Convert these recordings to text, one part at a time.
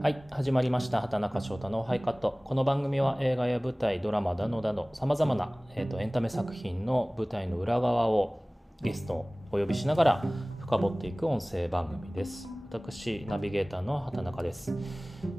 はい始まりました畑中翔太のハイカット。この番組は映画や舞台ドラマだのだのさまざまな、えーとエンタメ作品の舞台の裏側をゲストをお呼びしながら深掘っていく音声番組です。私ナビゲーターの畑中です、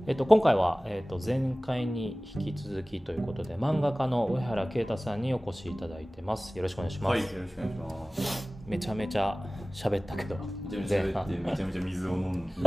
えっと今回は、えっと前回に引き続きということで漫画家の上原啓太さんにお越しいただいてます。よろしくお願いします、はい、よろしくお願いします。めちゃめちゃ喋ったけどめちゃめちゃめちゃめちゃ水を飲んで、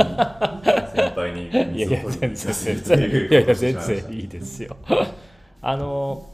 先輩にいやい水をいやいや全ました然いいですよ。あの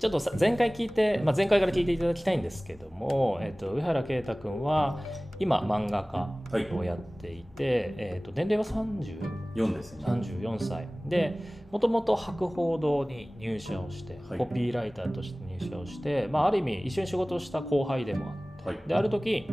ちょっとさ前回聞いて、まあ、前回から聞いていただきたいんですけども、えっと上原啓太君は今漫画家をやっていて、えっと年齢は 30? 4ですね。34歳。でもともと博報堂に入社をして、はい。コピーライターとして入社をして、まあ、ある意味一緒に仕事をした後輩でもあってはい。である時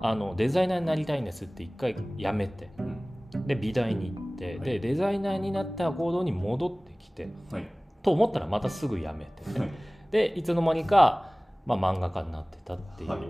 あのデザイナーになりたいんですって一回辞めてうん。で美大に行って、はい。でデザイナーになった行動に戻ってきてはい。と思ったらまたすぐ辞めて、はい。でいつの間にか、まあ、漫画家になってたっていう、はい。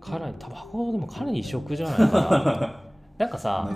彼多分博報堂でも彼に異色じゃないかな。なんかさ。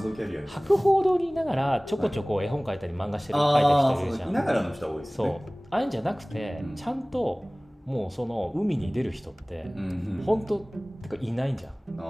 博報堂にいながらちょこちょこ絵本描いたり漫画してる描いああ、てるじゃん。いながらの人は多いですそう。ああいうんじゃなくて、うん。ちゃんともうその海に出る人って、うんうん。本当ってかいないんじゃんああ。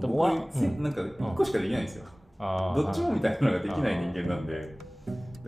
でも僕わうんせなんか一個しかできないんですよ。どっちもみたいなのができない人間なんで。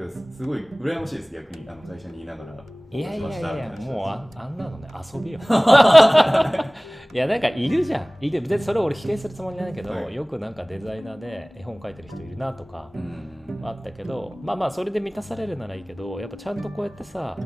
すごい羨ましいです逆にあの会社にいながらいやいやいやもうああんなのね遊びよ いやなんかいるじゃん。いる別にそれを俺否定するつもりないけど、はい。よくなんかデザイナーで絵本描いてる人いるなとかうん。あったけどまあまあそれで満たされるならいいけどやっぱちゃんとこうやってさ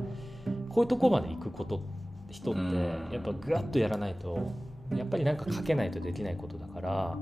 こういうとこまで行くこと人ってうん。やっぱグワッとやらないとやっぱりなんか書けないとできないことだから、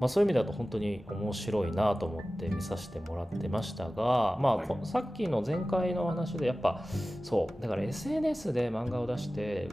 まあ、そういう意味だと本当に面白いなと思って見させてもらってましたが、まあさっきの前回の話でやっぱそうだから SNS で漫画を出して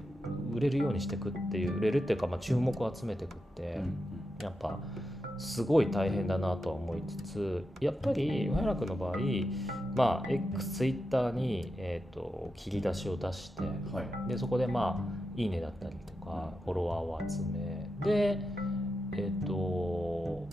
売れるようにしていくっていう売れるっていうか、まあ、注目を集めていくって、やっぱすごい大変だなとは思いつつやっぱり上原君の場合まあ X ツイッターに、えー、と切り出しを出してはい。でそこでまあ「いいね」だったりとかフォロワーを集めでえっ、と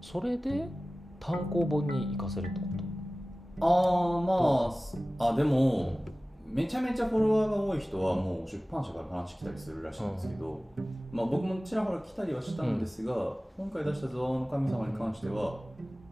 それで単行本に行かせるってこああまああでもめちゃめちゃフォロワーが多い人はもう出版社から話来たりするらしいんですけど、まあ、僕もちらほら来たりはしたんですが、今回出した「ゾワオの神様」に関しては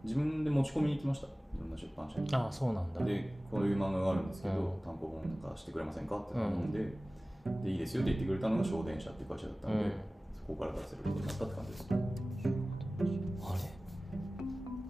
自分で持ち込みに行きました。いろんな出版社に。とああそうなんだ。でこういう漫画があるんですけど、うん単行本なんかしてくれませんか？って頼んで、でいいですよって言ってくれたのが小電車っていう会社だったので、うんそこから出せることになったって感じです。あれ？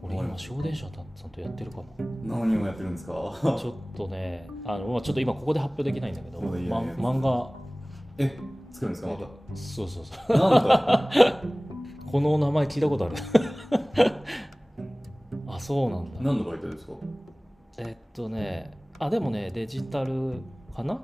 俺今小電車さんとやってるかも。何をやってるんですか？ちょっとねあのまあちょっと今ここで発表できないんだけど、ま漫画。え？作るんですかまた？そうそうそう。なんと この名前聞いたことある。あそうなんだ。何のバイトですか？えっとねあでもねデジタルかな？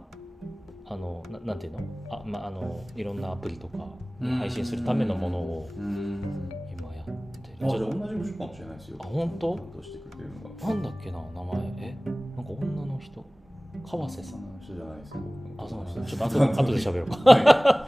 あのななんていうの？あ、まあ、あのいろんなアプリとかに配信するためのものをうん。今やってあじゃあ同じ部署かもしれないですよ。あ本当？担当してくれてるのが。なんだっけな名前。え？なんか女の人？川瀬さん。人じゃないですよ。あそうなん人ですちょっと後で後で喋ろうか。は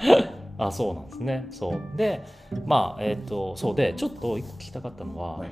あそうなんですね。そう。でまあえっ、とそう。でちょっと一個聞きたかったのは、い、はい、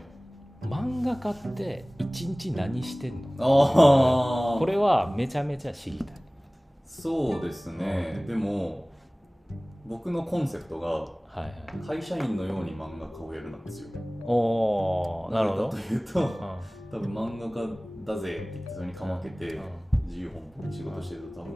漫画家って一日何してんの？これはめちゃめちゃ知りたいそうですね。でも僕のコンセプトがはいはい。会社員のように漫画家をやるなんですよ。おおなるほど。というとうん。多分漫画家だぜって言ってそれにかまけてうん。自由奔放に仕事してると多分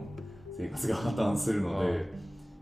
生活が破綻するので、うん。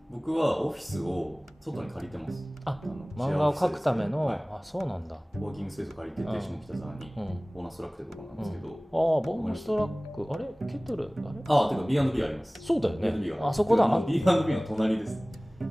僕はオフィスを外に借りてます。あの漫画を描くための、はい。あそうなんだ。ワーキングスペースを借りてて、うん下北沢にうん。ボーナストラックってとこなんですけど、ああボーナストラックあれ？ケトル？あれ？ああてか B&B あります。そうだよ B&B ねがあそこだ。あ B&B の隣です。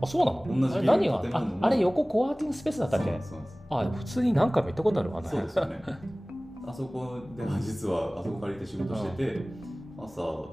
あそうなの？同じあれ何が？あれ横コワーキングスペースだったっけ？あ普通に何回も行ったことあるわねそうですよね。あそこでは実はあそこ借りて仕事してて、朝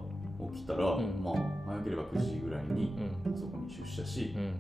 起きたら、うん。まあ早ければ9時ぐらいにうん。あそこに出社し、うん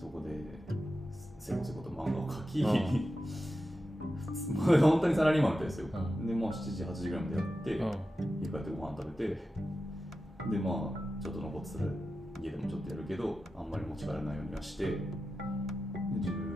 そこでせこせこと漫画を描き、本当にサラリーマンみたいですよ、うん。でまあ7時8時ぐらいまでやって、うん。家帰ってご飯食べてでまあちょっと残ってたら家でもちょっとやるけどあんまり持ち帰らないようにはして11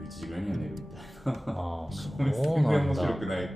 時ぐらいには寝るみたいな。ああ そうなんだ白くない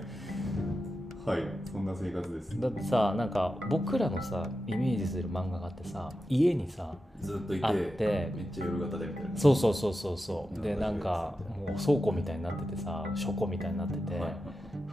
はいそんな生活です。だってさなんか僕らのさイメージする漫画家ってさ家にさずっといてあってめっちゃ夜型でみたいな。そうそうそうそうそう。うんでなんかもう倉庫みたいになっててさ書庫みたいになってて、はい。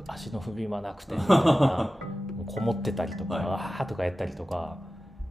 足の踏み間なくてみたいな。こもってたりとか、はい。わーとかやったりとか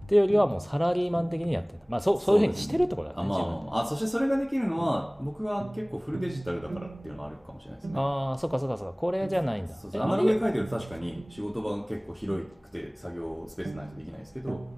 っていうよりはもうサラリーマン的にやってるまあそうそういうふうにしてるってことだねあまあ、あそしてそれができるのは僕は結構フルデジタルだからっていうのはあるかもしれないですね。ああそっかそっかそっか。これじゃないんだ。そうえそう。アナログで書いてると確かに仕事場が結構広くて作業スペースないとできないですけど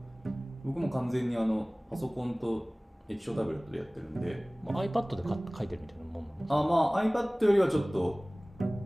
僕も完全にあのパソコンと液晶タブレットでやってるんでまあ iPad でか書いてるみたいなもんなのあまあ iPad よりはちょっと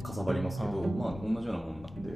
かさばりますけど、うんまあ同じようなもんなんで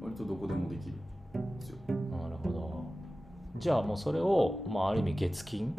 割とどこでもできるんですよじゃあもうそれを、まあ、ある意味月金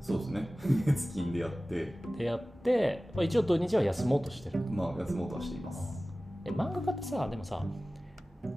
そうですね。月金でやって。でやって、まあ、一応土日は休もうとしてる。まあ休もうとはしています。え漫画家ってさでもさ、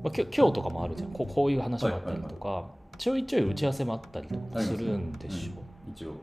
まあ、きょ今日とかもあるじゃん。こうこういう話もあったりとか、ちょいちょい打ち合わせもあったりとかするんでしょ、うん。一応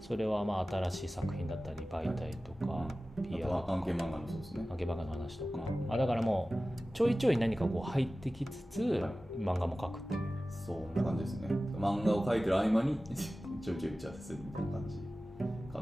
それはまあ新しい作品だったり媒体とか、あ PR とは案件漫画のそうですね。あけばかの話とか、うんあだからもうちょいちょい何かこう入ってきつつ、はい。漫画も描くっていう。そんな感じですね。漫画を描いてる合間に ちょいちょい打ち合わせするみたいな感じか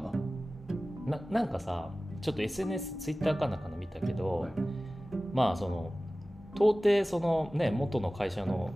な。ななんかさちょっと SNS ツイッターかなんかの見たけど、はい。まあその到底そのね元の会社の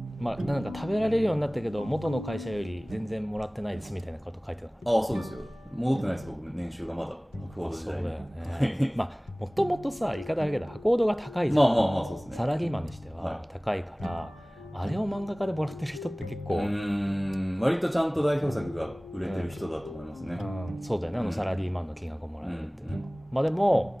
まあなんか食べられるようになったけど元の会社より全然もらってないですみたいなこと書いてなかっああそうですよ。戻ってないです僕年収がまだ。博報たそう堂時代に。だよね。まあもともとさ言い方だけど箱ードが高いじゃん、まあまあまあそうですね。サラリーマンにしてはは高いから、あれを漫画家でもらってる人って結構、うーん。割とちゃんと代表作が売れてる人だと思いますね、うんそうだよね。あのうん。サラリーマンの金額をもらえるっていうのは、うんうん。まあでも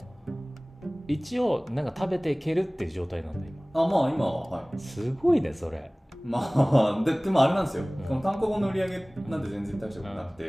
一応なんか食べていけるっていう状態なんだ今。あまあ今ははい。すごいねそれまあででもあれなんですよ、ん。この単行本の売り上げなんて全然大したことなくて、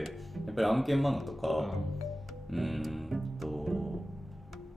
やっぱり案件漫画とかうーんと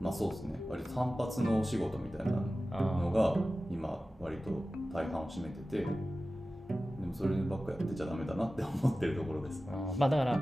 まあそうですね。割と単発のお仕事みたいなのが今割と大半を占めててでもそればっかやってちゃダメだなって思ってるところです。うんまあだから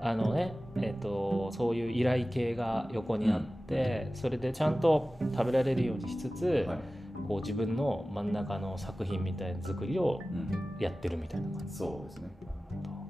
あのねえっとそういう依頼系が横にあって、それでちゃんと食べられるようにしつつ、はい、こう自分の真ん中の作品みたいな作りをうん、やってるみたいな感じ。そうですね。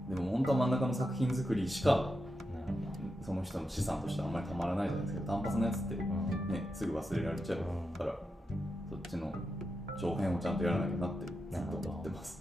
でも本当は真ん中の作品作りしかその人の資産としてはあんまりたまらないじゃないですか。単発のやつってねうん。すぐ忘れられちゃうからそっちの長編をちゃんとやらなきゃなってずっと思ってます。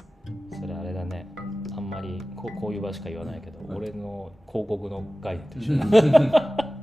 それあれだね。あんまりこうこういう場しか言わないけど、はい。俺の広告の概念と一緒だ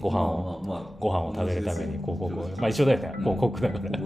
ご飯を、まあまあまあご飯を食べるために広告をまあ一緒だよね、うん。広告だから。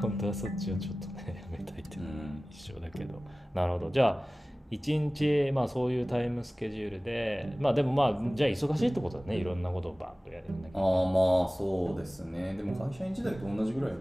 本当はそっちをちょっとねやめたいっていううのはん。一緒だけど。なるほど。じゃあ一日まあそういうタイムスケジュールでまあでもまあじゃあ忙しいってことだね。いろんなことをバーッとやるんだけああどまあそうですね。でも会社員時代と同じぐらい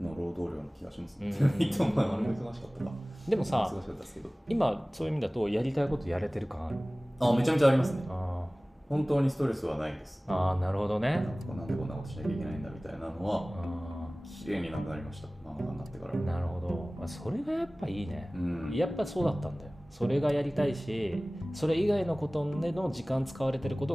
の労働量の気がしますね。うん。いつもあれも忙しかったかでもさ忙しかったですけど。今そういう意味だとやりたいことやれてる感ある？あめちゃめちゃありますね。あ本当にストレスはないです。ーあーなるほどね。なんでこんなことしなきゃいけないんだみたいなのはあ綺麗になくなりました。漫画家になってから。ーなるほど。まあそれがやっぱいいね。うん。やっぱそうだったんだよ。それがやりたいしそれ以外のことでの時間使われてること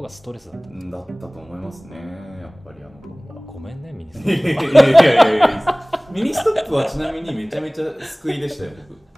がストレスだった。だったと思いますね。やっぱりあの頃は。ごめんねミニスいやいやいやいやいやいや。ミニストップはちなみにめちゃめちゃ救いでしたよ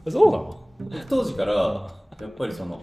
僕。そうな当時からやっぱりその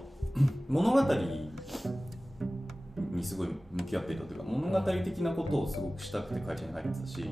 物語にすごい向き合っていたというか物語的なことをすごくしたくて会社に入ってたし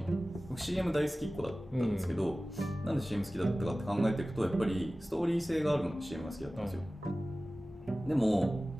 僕 CM 大好きっ子だったんですけど、なんで CM 好きだったかって考えていくとやっぱりストーリー性があるの CM が好きだったんですよ、でも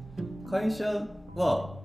会社は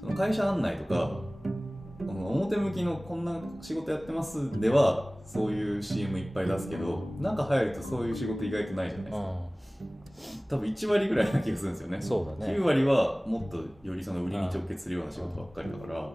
その会社案内とか表向きのこんな仕事やってますではそういう CM いっぱい出すけど中入るとそういう仕事意外とないじゃないですか多分1割ぐらいな気がするんですよね。そうだね。9割はもっとよりその売りに直結するような仕事ばっかりだから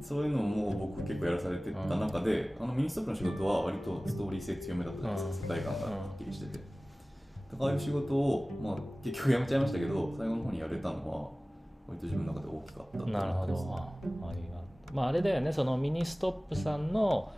そういうのも僕結構やらされてた中で、あのミニストップの仕事は割とストーリー性強めだったじゃないですか、世界観がはっきりしてて、ああいう仕事を、まあ、結局やめちゃいましたけど最後の方にやれたのは割と自分の中で大きかったなるほど。あありがまああれだよねそのミニストップさんの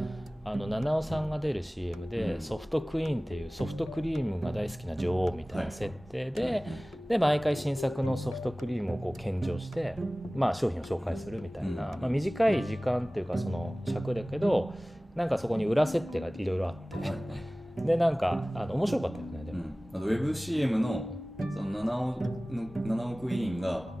あの七尾さんが出る CM で、うん。ソフトクイーンっていうソフトクリームが大好きな女王みたいはない。設定で、で毎回新作のソフトクリームをこう献上して、まあ、商品を紹介するみたいな、うん。まあ、短い時間っていうかその尺だけどなんかそこに裏設定がいろいろあって、はい。でなんかあの面白かったよねでも、うん、あとウェブ CM のその7億の7億委員が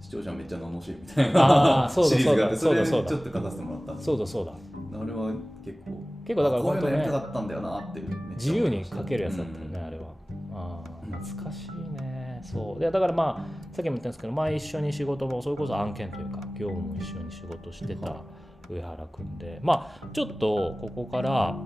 視聴者めっちゃ罵るみたいなあーそうだシリーズがあってそれちょっと書かせてもらったんです。そうだそうだ。あれは結構結構だからあこういうのやりたかったんだよなってめっちゃ自由に書けるやつだったよね、うんあれは。ああ懐かしいね。そう。でだからまあさっきも言ったんですけど前一緒に仕事もそれこそ案件というか業務も一緒に仕事してたは上原君でまあちょっとここから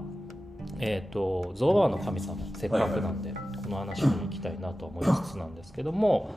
えー、とゾウバーの神様せっかくなんで、この話に行きたいなと思いつつなんですけども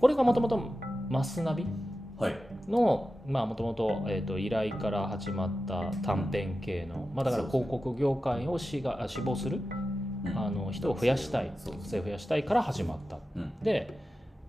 これがもともとマスナビ？はい。のまあもともとえーと依頼から始まった短編系の、まあ、だから広告業界をしがあ志望するうん。あの人を増やしたいそう学生を増やしたいから始まった。うん。で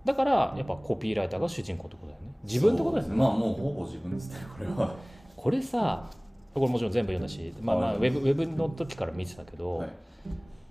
だからやっぱコピーライターが主人公ってことだよね。自分ってことですね。まあもうほぼ自分ですねこれは。これさこれもちろん全部読んだし、まあ、まあはい。ウェブウェブの時から見てたけど、はい。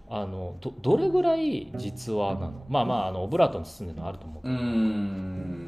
あのどどれぐらい実話なの？まあまああのオブラートに包んでるのあると思う。うーん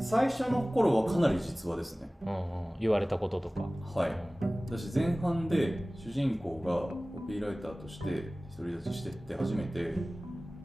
最初の頃はかなり実話ですね。うんうん、言われたこととか、はい。うん私前半で主人公がコピーライターとして独り立ちしてって初めて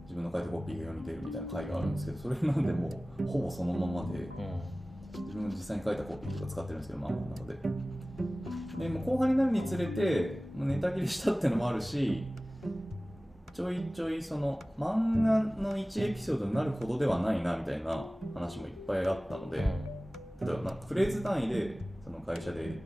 自分の書いたコピーが世に出るみたいな回があるんですけどそれなんでもうほぼそのままでうん。自分が実際に書いたコピーとか使ってるんですけど漫画の中で。でもう後半になるにつれてネタ切れしたっていうのもあるしちょいちょいその漫画の1エピソードになるほどではないなみたいな話もいっぱいあったので、例えばなんかフレーズ単位でその会社で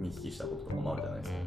見聞きしたこととかもあるじゃないですか,、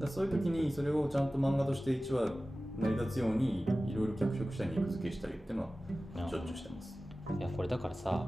だそういう時にそれをちゃんと漫画として1話成り立つようにいろいろ脚色したり肉付けしたりっていうのうんはしょっちゅうしてます。いやこれだからさ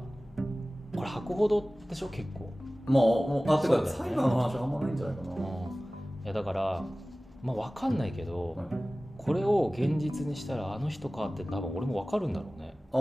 これ博報堂でしょ？結構、まあもうあてかそうだよね。裁判の話はあんまないんじゃないかな、うん、いやだからまあ分かんないけど、はいこれを現実にしたらあの人かって多分俺も分かるんだろうね。あああ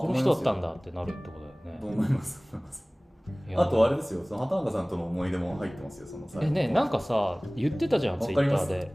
この人だったんだだってなるってことだよね。と思います思いますあとあれですよ。その畑中さんとの思い出も入ってますよ。その最えねなんかさ言ってたじゃんツイッターで。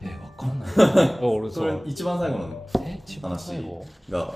え分かんない。俺さそれ一番最後のえ一番最後？が。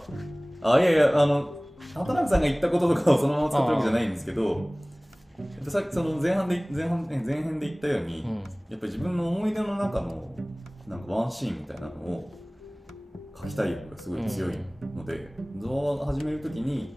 あいやいやあの畑中さんが言ったこととかをそのまま使ってるわけじゃないんですけどさっきその前半で前半え前編で言ったように、うん。やっぱり自分の思い出の中のなんかワンシーンみたいなのを書きたい欲がすごい強いので、動画を始めるときに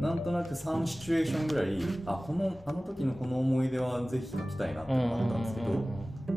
なんとなく3シチュエーションぐらいあこのあの時のこの思い出はぜひ書きたいなってうんのがあったんですけど、うんうん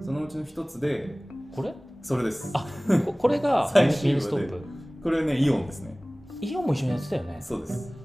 そのうちの一つでこれ？それです。あここれが 最終ストップ？これねイオンですね。イオンも一緒にやってたよね。そうです。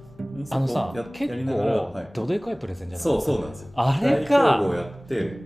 あのさや結やりながら構はい。どでかいプレゼンじゃない？そうそうなんですよ。あれ大か競合やって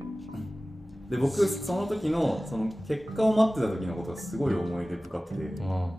で僕その時のその結果を待ってた時のことがすごい思い出深くてうん。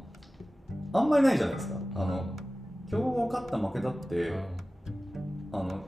あんまりないじゃないですか。あうん。の競合勝った負けたって、うん。あの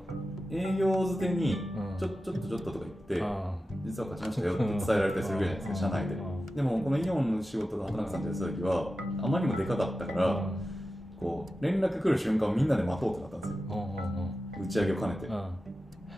営業づてにうん。ちょちょっとちょっととか言って、うん。実は勝ちましたよって伝えられたりするじゃないですか、社内で。うん。でもこのイオンの仕事が畑中さんとやってた時はあまりにもでかかったから、うん。こう連絡来る瞬間をみんなで待とうってなったんですよ。打ち上げを兼ねて、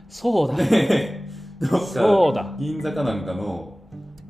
そうだでどっそうだ。か銀座かなんかの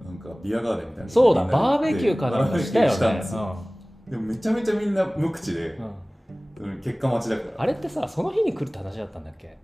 なんかビアガーデンみたいなそうだ。バーベキューかなんかしたよバーベキューしたんねですよ。でもめちゃめちゃみんな無口でうん、結果待ちだから。あれってさその日に来るって話だったんだっけ？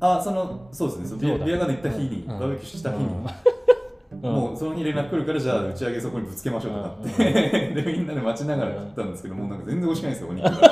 あそのそうですね。そのビアビアガーデン行った日に、うん。バーベキューした日に、うん。もうその日連絡来るからじゃあ打ち上げそこにぶつけましょうってなって、でみんなで待ちながら食ったんですけどもうなんか全然美味しくないんですよお肉が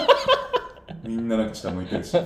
みんななんか下向いてるし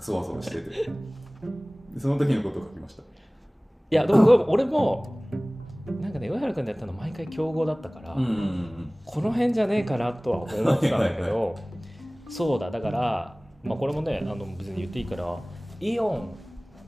そわそわしてて。でその時のことを書きましたいやでも俺もなんかね上原君でやったの毎回競合だったから、うんうんうんこの辺じゃねえかなとは思ってたんだけはいどそうだだから、まあ、これもねあの別に言っていいからイオン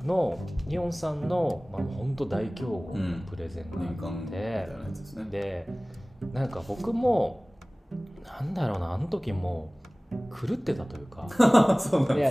のイオンさんの、まあ、本当大競合うん。プレゼンがあって、みたいなやつですね。でなんか僕もなんだろうなあの時もう狂ってたというか。いや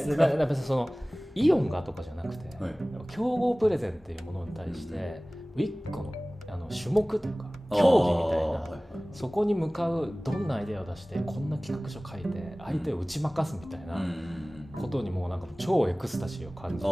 そのイオンがとかじゃなくて、はい。競合プレゼンっていうものに対して、ウィッコのあの種目というか競技みたいなはいはい。そこに向かうどんなアイデアを出してこんな企画書書いて相手を打ち負かすみたいなうんうんことにもうなんか超エクスタシーを感じてて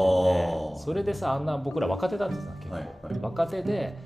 それでさあんな僕ら若手だってさ結構、はいはい。若手で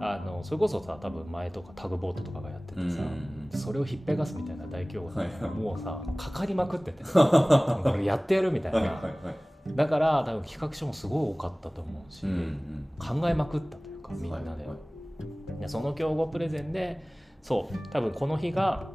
あのそれこそさ多分前とかタグボートとかがやっててさ、うんそれをひっぺがすみたいな大凶が、はいはい。もうさかかりまくってて。これやってやるみたいな、はいはいはい。だから多分企画書もすごい多かったと思うし、うんうん。考えまくったというかみんなで、はいはい。でその競合プレゼンでそう多分この日が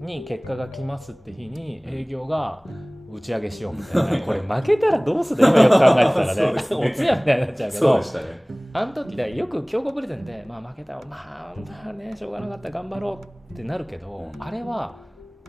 に結果が来ますって日に営業が打ち上げしようみたいな。これ負けたらどうするのよく考えてたらね。ね。おつやみたいになっちゃうけどそうでしたね。あの時でよく競合プレゼンで、まあ、負けたらまあまあねしょうがなかった頑張ろうってなるけど、うん。あれは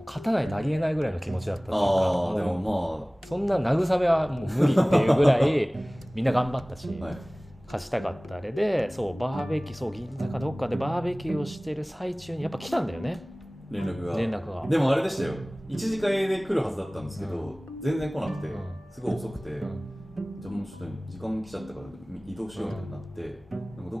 勝たないとありえないぐらいの気持ちだったというかああでもうもそんな慰めはもう無理っていうぐらい みんな頑張ったし、まあはい。勝ちたかったあれでそうバーベキューそう銀座かどっかでバーベキューをしてる最中にやっぱ来たんだよね連絡が。連絡が。でもあれでしたよ。1次会で来るはずだったんですけど、う全然来なくて、うん。すごい遅くて、うん。じゃあもうちょっと時間来ちゃったから移動しようみたいになって、なんかどっ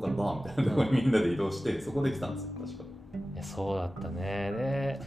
かのバーみたいなところにみんなで移動してそこで来たんですよ確か。いやそうだったね。で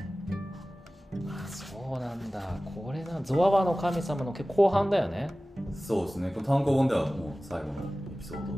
あそうなんだ。これなゾワワの神様の後半だよね。そうですね。この単行本ではもう最後のエピソード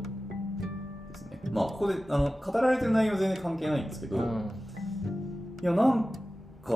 ですね。まあここであの語られてる内容は全然関係ないんですけど、うんいやなんか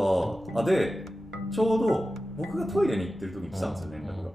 あでちょうど僕がトイレに行ってる時に来たんですよ連絡が、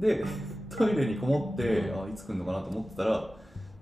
で トイレにこもってあいつ来るのかなと思ってたら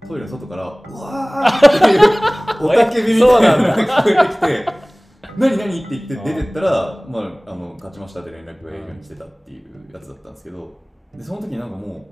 トイレの外から「うわー!」っていうおたけびみたいなのが聞こえてきて「何何?」って言って出てったら「まあ、あの勝ちました」って連絡が営業に来てたっていうやつだったんですけどでその時なんかも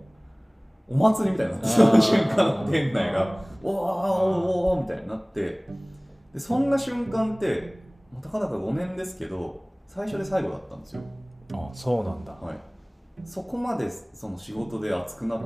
うお祭りみたいになってその瞬間店内が「おーおーおーおーみたいになってでそんな瞬間ってもうたかだか5年ですけど最初で最後だったんですよ。あそうなんだ。はい、そこまでその仕事で熱くなっ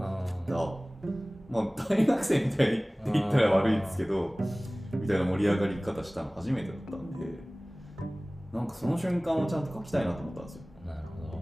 た、うん。まあ、大学生みたいにって言ったら悪いですけどみたいな盛り上がり方したの初めてだったんでなんかその瞬間をちゃんと書きたいなと思ったんですよ。なるほ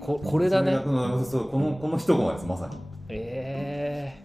ど。ここれだね。そがうんそうこのこの一コマですまさに。え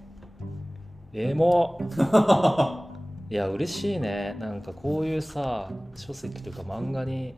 ー、エモ いや嬉しいね。なんかこういうさ書籍というか漫画に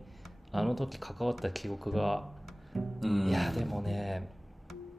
あの時関わった記憶が、うん。いやでもね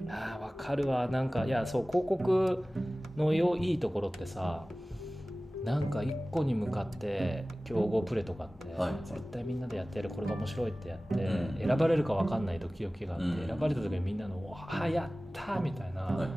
あーわかるわ。なんかいやそう広告のよいいところってさなんか一個に向かって競合プレとかって、はい。絶対みんなでやってやるこれが面白いってやって、うん。選ばれるか分かんないドキドキがあって、うん。選ばれた時にみんなの「ああやった!」みたいな、はい。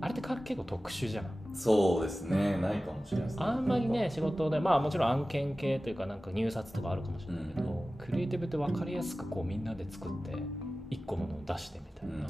あれってか結構特殊じゃん。そうですね。ないかもしれないですね。あんまりね仕事でまあもちろん案件系というかなんか入札とかあるかもしれないけど、うん。クリエイティブって分かりやすくこうみんなで作って一個ものを出してみたいな、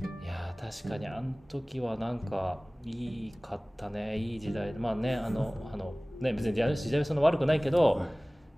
いやー確かにあの時はなんかいいかったね。いい時代。でまあねあのあのね別に時代はそんな悪くないけど、は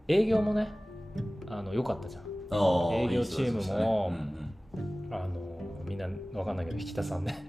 い。営業もねあの良かったじゃん。営業チームもいい人たちでしたねあのみんな分かんないけど引田さんね。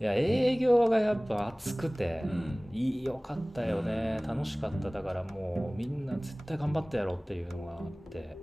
い。や営業がやっぱ熱くて、うん。いいよかったよね。楽しかっただからもうみんな絶対頑張ってやろうっていうのがあって。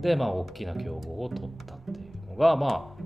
でまあ大きな競合を取ったっていうのがまあ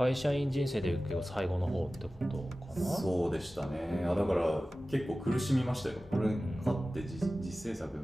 会社員人生でいうけど最後の方ってことかな？そうでしたね。あだから結構苦しみましたよ。これん。勝って実実制作ね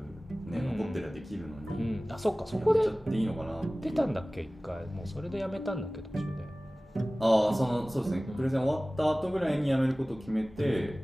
うん。残ってりゃできるのうに、ん。あそっか。そこでやめちゃっていいのかな出たんだっけ？一回。もうそれでやめたんだっけ？途中で。ああそのそうですね。うん。プレゼン終わった後ぐらいに辞めることを決めて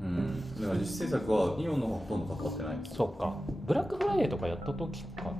うん。だから実制作はイオンの方がほとんど関わってない。そっか。ブラックフライデーとかやった時かな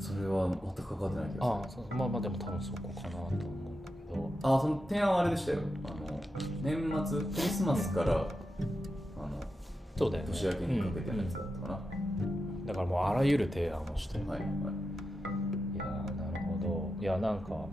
それは全く関わってない気がする。ああそうまあまあでも多分そこかなと思うんだけど。ああその提案はあれでしたよ。あの年末クリスマスからあのそうだよね。年明けにかけてのやつだったかな、うん。だからもうあらゆる提案をして。はいはい。いやーなるほど。いやなんか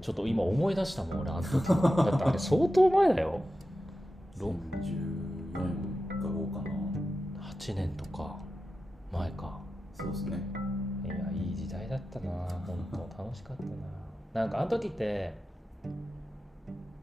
ちょっと今思い出したもん俺あの時だってあれ相当前だよ。ろ14か5かな。8年とか前か。そうですね代だったな本当楽しかったな。なんかあの時って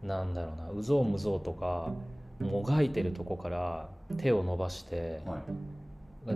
なんだろうなうぞうむぞうとかもがいてるとこから手を伸ばしては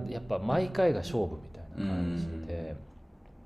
い。やっぱ毎回が勝負みたいな感じで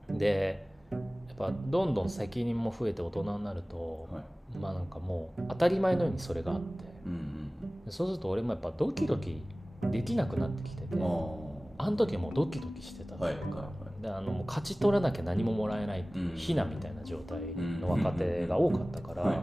でやっぱどんどん責任も増えて大人になると、はい。まあなんかもう当たり前のようにそれがあって。うんうんでそうすると俺もやっぱドキドキできなくなってきててあーあの時はもうドキドキしてたというか、あのもう勝ち取らなきゃ何ももらえないっていううん。ひなみたいな状態の若手が多かったから、はい。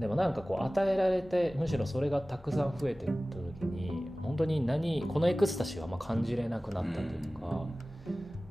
でもなんかこう与えられてむしろそれがたくさん増えていった時に本当に何このエクスタシーはあんま感じれなくなったというか、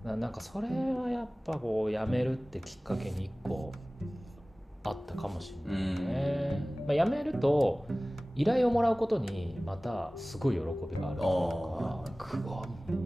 ななんかそれはやっぱこうやめるってきっかけに一個あったかもしれないね。まあ、やめると依頼をもらうことにまたすごい喜びがあるとか「うわ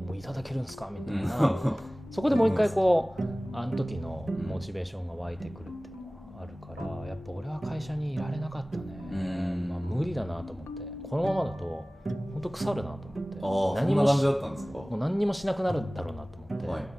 もういただけるんですか?」みたいな、そこでもう一回こうあの時のモチベーションが湧いてくるっていうのはあるからやっぱ俺は会社にいられなかったね、うん。まあ、無理だなと思って。このままだと本当腐るなとあ思って。あそんな感じだったんですか？もう何にもしなくなるんだろうなと思って、はいはい。で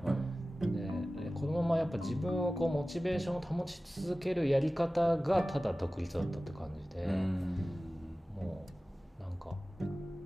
このままやっぱ自分をこうモチベーションを保ち続けるやり方がただ独立だったって感じで、うん。もうなんかうん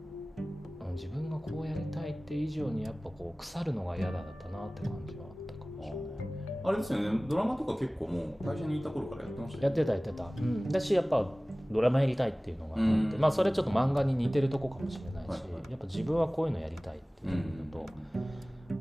自分がこうやりたいって以上にやっぱこう腐るのが嫌だったなって感じはあったかもしれない。ねあれですよね。ドラマとか結構もう会社にいた頃からやってましたよやってたやってた、うん、だしやっぱドラマやりたいっていうのがあって、うん。まあそれちょっと漫画に似てるとこかもしれないし、はいはい。やっぱ自分はこういうのやりたいっていうのと、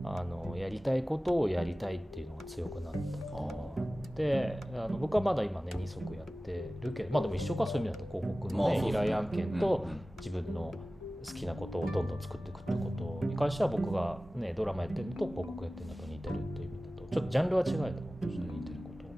あのやりたいことをやりたいっていうのが強くなった。っていうのがあの僕はまだ今ね2足やってるけどまあでも一緒かそういう意味だと広告の、ね依頼案件と自分の好きなことをどんどん作っていくってことに関しては僕が、ね、ドラマやってるのと広告やってるのと似てるっていう意味だとちょっとジャンルは違いでも似てることを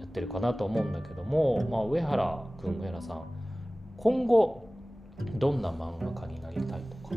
やってるかなと思うんだけども、まあ、上原君上原さん今後どんな漫画家になりたいとか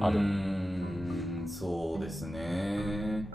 ある？うーんそうですね。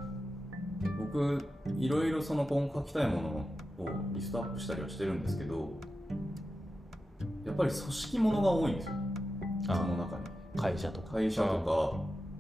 僕いろいろその今後書きたいものをリストアップしたりはしてるんですけどやっぱり組織ものが多いんですよ。その中に。会社とか。会社とか、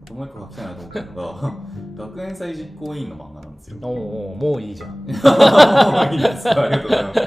あともう一個書きたいなと思ってるのが 学園祭実行委員の漫画なんですよ。おうおうもういいじゃん。いいです。かありがとうございます。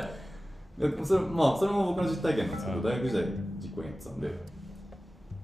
でそれまあそれも僕の実体験なんですけど、うん。大学時代実行委員やってたんで。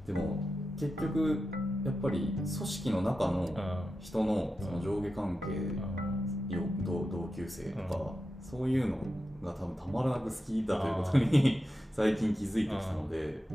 でも結局やっぱり組織の中のう人のその上下関係、よ同同級生とか、うん。そういうのが多分たまらなく好きだということに 最近気づいてきたので、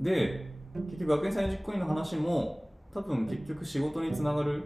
で結局学園祭実行委員の話も多分結局仕事につながる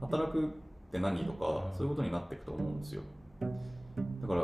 働くって何とか、うん。そういうことになっていくと思うんですよ。だから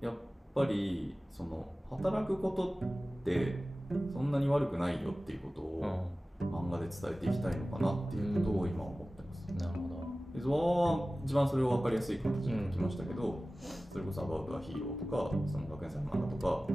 やっぱりその働くことってそんなに悪くないよっていうことを漫画で伝えていきたいのかなっていうことを今思ってます、なるほど。でゾワは一番それを分かりやすい形で書きましたけど、それこそ「アバウト・ア・ヒーロー」とかその学園祭の漫画と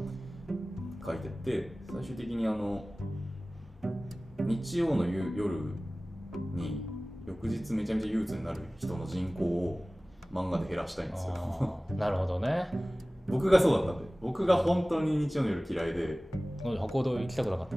か書いてって最終的にあの日曜の夕夜に翌日めちゃめちゃ憂鬱になる人の人口を漫画で減らしたいんですよ。なるほどね。僕がそうだったんで。僕が本当に日曜の夜嫌いで。歩道行きたくなかった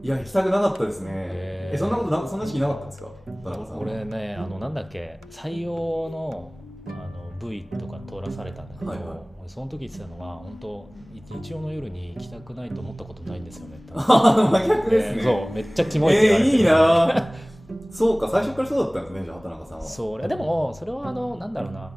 いや行きたくなかったですね。えそんなことなそんな時期なかったんですか？田中さんは。俺ねあのなんだっけ採用のあの V とか通らされたんだけど、はいはい。俺その時言ってたのは本当日曜の夜に行きたくないと思ったことないんですよね。って真逆ですね。そうめっちゃキモいって言われて。えー、いいな そうか最初からそうだったんですねじゃあ畑中さんは。そうでもそれはあのなんだろうな。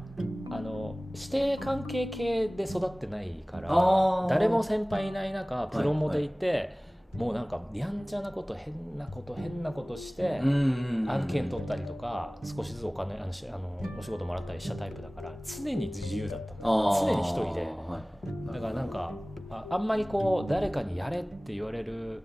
あの指定関係系で育ってないからあー。誰も先輩いない中プロモでいて、もうなんかやんちゃなこと変なこと変なことして、案件取ったりとか少しずつお金あのしあのお仕事もらったりしたタイプだから常に自由だった常に一人で。はい。だからなんかああんまりこう誰かにやれって言われる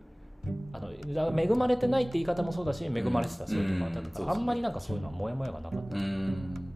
あの恵まれてないって言い方もそうだし恵まれてたそういうとこあったから、あんまりなんかそういうのはモヤモヤがなかった、うん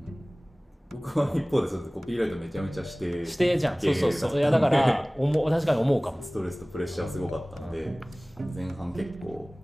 僕は一方でそうやってコピーライトめちゃめちゃして指定じゃん。そうそうそう。いやだから思う確かに思うかも。ストレスとプレッシャーすごかったんで、前半結構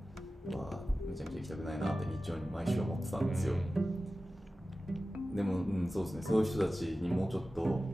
はめちゃめちゃ行きたくないなって日曜に毎週思ってたんですよ、でも、うん、そうですね。そういう人たちにもうちょっとでも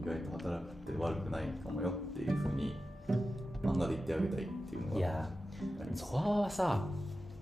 意外と働くって悪くないかもよっていうふうに漫画で言ってあげたいっていうのがいやゾワはさ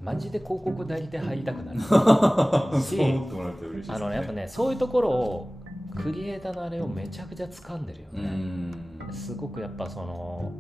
マジで広告代理店入りたくなる。そう思ってもらえると嬉しあのねやっぱねそういうところをクリエイターのあれをめちゃくちゃ掴んでるようね、ん。すごくやっぱその、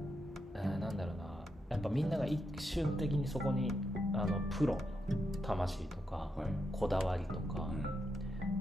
えーなんだろうな。やっぱみんなが一瞬的にそこにあのプロの魂とかはい。こだわりとか、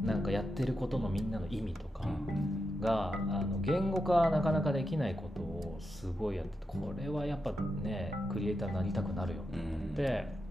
なんかやってることのみんなの意味とかうん。があの言語化なかなかできないことをすごいやっててこれはやっぱねクリエイターになりたくなるようん。で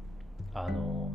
あの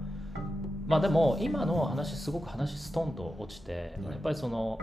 まあでも今の話すごく話ストンと落ちて、はいやっぱりその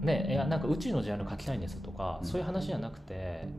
ねいやなんか宇宙のジャンル書きたいんですとか、うん。そういう話じゃなくて、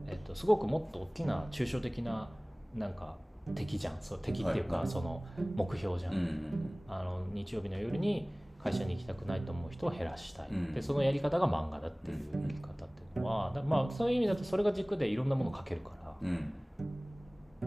えっと、すごくもっと大きな抽象的ななんか敵じゃん。そう敵っていうか、はいその目標じゃん、うんあの日曜日の夜に会社に行きたくないと思う人を減らしたい、うん。でそのやり方が漫画だっていうやり方っていうのは、だまあ、そういう意味だとそれが軸でいろんなものを書けるから。うん。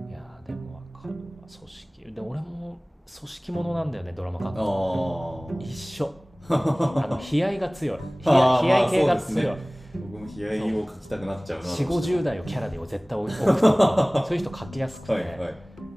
いやーでも分かるわ。組織で俺も組織ものなんだよねドラマ書一緒。あの悲哀が強い。悲哀悲哀系が強い、僕も悲哀を書きたくなっちゃうな4 5 0代をキャラで絶対置くとかそういう人書きやすくて、はいはい。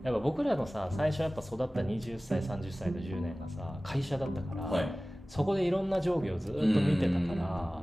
やっぱ僕らのさ最初やっぱ育った20歳30歳と10年がさ会社だったから、はい。そこでいろんな上下をずっと見てたから、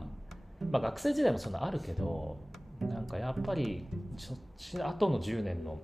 まあ、学生時代もそんなあるけどなんかやっぱりそっちの後の10年の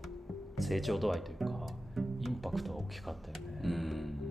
成長度合いというかインパクトは大きかったようね。ん。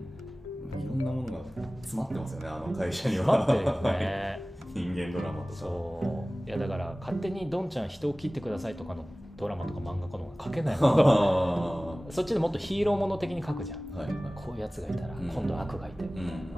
いろんなものが詰まってますよねあの会社には。待ってるよね。人間ドラマとか。そう。いやだから勝手にどんちゃん人を切ってくださいとかのドラマとか漫画家の方が書けない。は そっちでもっとヒーローもの的に書くじゃん。いはい。こういうやつがいたらうん。今度悪がいて、うん。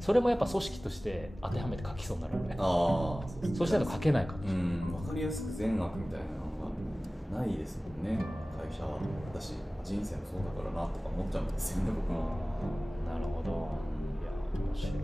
それもやっぱ組織として当てはめて書きそうになるよね。ああそう。ですねそうしないと書けない。から、うん。分かりやすく善悪みたいなのがないですもんね会社は私人生もそうだからなとか思っちゃうんですよね僕も。なるほど。いや面白いね。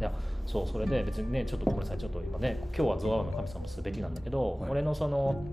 いやそうそれで別にねちょっとごめんなさいちょっと今ね今日はゾワワの神様すべきなんだけど、はい。俺のその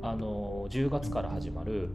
あの10月から始まる、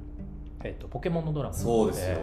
えっと、ポケモンのドラマそうですよ。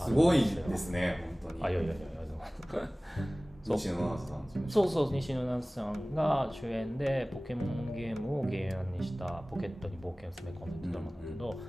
あすごいですね本当に。あいやいやいやいや そう。西野七瀬さんですよね。そうそう西野七瀬さんが主演でポケモンゲームを原案にしたポケットに冒険を詰め込んだってドラマなんだけど、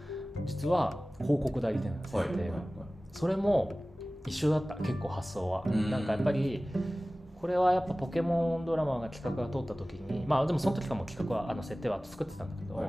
実は広告代理店なんですよ、はいはいはい。それも一緒だった結構発想は、うん。なんかやっぱりこれはやっぱポケモンドラマが企画が通った時にまあでもその時からも企画はあの設定は作ってたんだけど、はい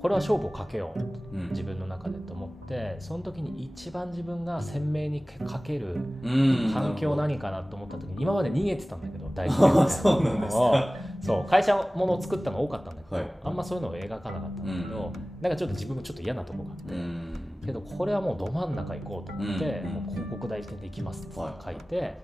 これは勝負をかけよううん。自分の中でと思ってその時に一番自分が鮮明にかけるうん。環境何かなと思った時に今まで逃げてたんだけど 大あ学あそうなんですか。そう。会社ものを作ったの多かったんだけど、はい。あんまそういうのを描かなかったんだけど、うん。なんかちょっと自分もちょっと嫌なとこがあって、うん。けどこれはもうど真ん中行こうと思って、うん。もう広告代理店で行きますってはい。書いて、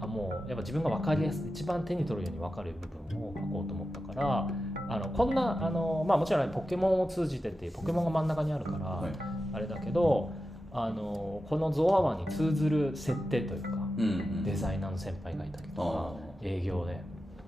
あもうやっぱ自分が分かりやすい一番手に取るように分かる部分を書こうと思ったからあのこんなあの、まあ、もちろんポケモンを通じてっていうポケモンが真ん中にあるから、はい。あれだけどあのこのゾアワに通ずる設定というかうんうん。デザイナーの先輩がいたりとかあ営業で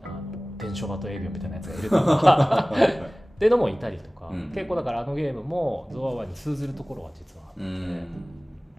あの伝書バト営業みたいなやつがいるとかっていうのもいたりとか、うん。結構だからあのゲームもゾアワに通ずるところは実はあって、うん。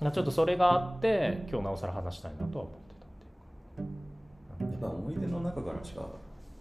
まあちょっとそれがあって今日なおさら話したいなとは思ってたっていう。やっぱ思い出の中からしか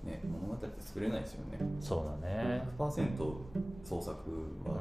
ね物語って作れないですよね。そうだね、100%創作うん、は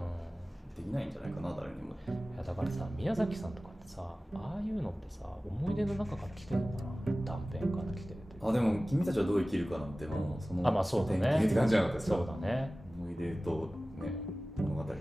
できないんじゃないかな誰にも。いやだからさ宮崎さんとかってさああいうのってさ思い出の中から来てるのかな？断片から来てるあでも君たちはどう生きるかなんてもうそのあまあそうだね。って感じじゃなかったですか？そうだね。思い出とね物語が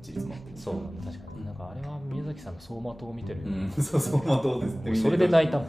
一り詰まってる。そうだね確かに。なんかあれは宮崎さんの走馬灯を見てるよ、うん。そうそうまあどうですね俺それで泣いたもん。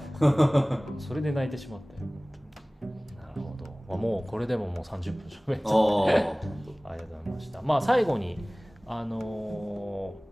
それで泣いてしまったよ。なるほど、まあ、もうこれでももう30分しゃべっちゃああって本 ありがとうございました。まあ最後にあのー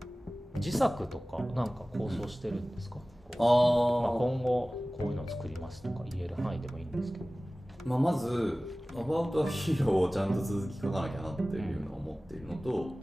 自作とかなんか構想してるんですか、当こうまあ、あ今後こういうのを作りますとか言える範囲でもいいんですけど。あ、まあ、まず「アバウト・ア・ヒーロー」をちゃんと続き書かなきゃなっていうのを思っているのと、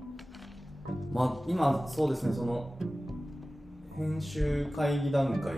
まあ今そうですねその編集会議段階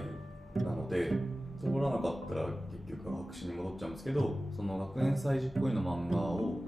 なので通らなかったら結局白紙に戻っちゃうんですけどその学園祭事っぽいの漫画を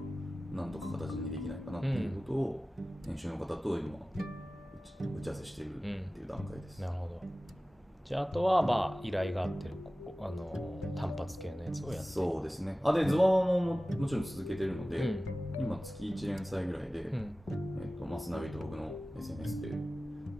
なんとか形にできないかなっていうことを編集の方と今打ち打ち合わせしているっていう段階です。なるほどじゃああとはまあ依頼があってるここあのー単発系のやつをやってそうですね。あでズワワもももちろん続けてるので、うん今月1連載ぐらいで、うんえっとマスナビと僕の SNS で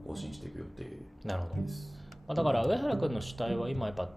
更新していく予定なるほど、です。まあ、だから上原君の主体は今やっぱ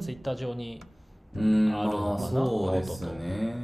ツイッター上にうん、あるそうですね。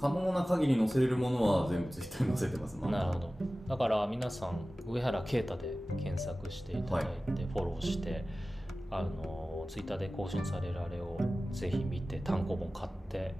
可能な限り載せれるものは全部ツイッターに載せてます。まあなるほど。だから皆さん上原啓太で検索していただいて、フォローしてあのツイッターで更新されるあれをぜひ見て単行本買って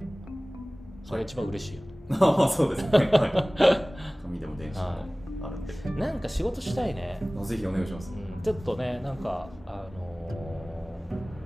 それが一番嬉しいよね、ああそうですね、はい、紙でも電子でもあるんで、なんか仕事したいね、あぜひお願いします、うん、ちょっとねなんかあの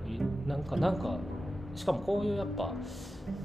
ーいなんかなんかしかもこういうやっぱ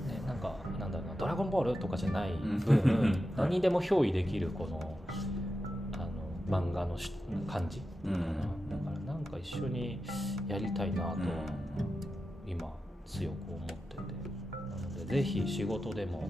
ねなんかなんだろうな「ドラゴンボール」とかじゃない分、何にでも憑依できるこのあの漫画のし感じ、うん。だからなんか一緒にやりたいなと、今強く思ってて。なのでぜひ仕事でも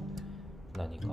何か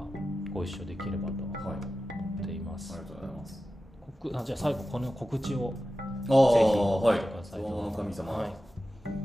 ご一緒できればと思っています。りがとうございます。告あじゃあ最後この告知をああ、ぜひはいしてください。ゾウの神様はい。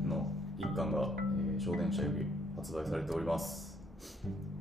の一巻が、えー、小電車より発売されております。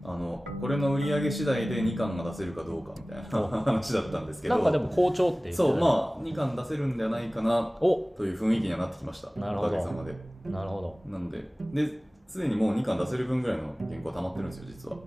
あのこれの売り上げ次第で2巻が出せるかどうかみたいな話だったんですけど。なんかでも好調ってそうあまあ2巻出せるんではないかなおという雰囲気にはなってきました。なるほど。おかげさまで。なるほど。なので。ですでにもう2巻出せる分ぐらいの原稿は溜まってるんですよ実は。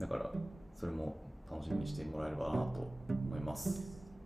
だからそれも楽しみにしてもらえればなと思います。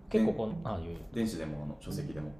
結構こんあいいよ電子でもあの書籍でも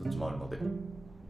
どっちもあるので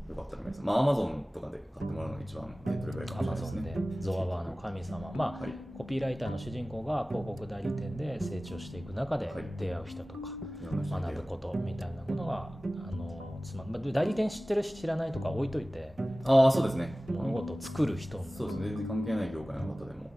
よかったら皆さんまあ Amazon とかで買ってもらうのが一番手っ取り早いかアもしれないですマゾンでねゾワバーの神様。まあはい。コピーライターの主人公が広告代理店で成長していく中ではい。出会う人とかいろんな人に学ぶことみたいなものがあのつままあ代理店知ってるし知らないとか置いといてああそうですね。物事を作る人。そうですね。全然関係ない業界の方でも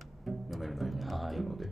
読める内容になっているので、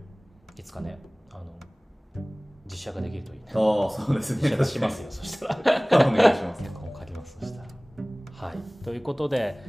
い。つかねあの実写ができるといいね。ああそうですね。実写化しますよそしたら。お願いします。はい、ということで、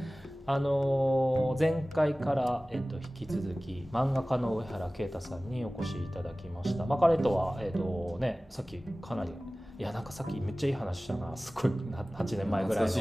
あのー前回から、えっと、引き続き漫画家の上原啓太さんにお越しいただきました。まあ、彼とは、えっとね、さっきかなりいやなんかさっきめっちゃいい話したなすごいな8年前ぐらいの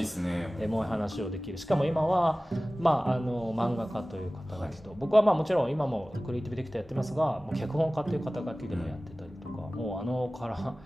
エモい話をできる。しかも今は、まあ、あの漫画家という肩書きと、僕はまあもちろん今もクリエイティブディレクターやってますがもう脚本家という肩書きでもやってたりとか、もうあのから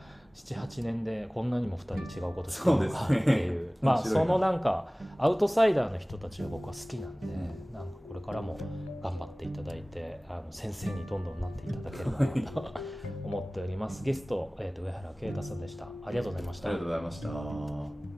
78年でこんなにも2人違うことしてるっていう。まあそのなんかアウトサイダーの人たちが僕は好きなんで、なんかこれからも頑張っていただいてあの先生にどんどんなっていただければなと 思っております。ゲスト、えー、と上原啓太さんでした。ありがとうございました。ありがとうございました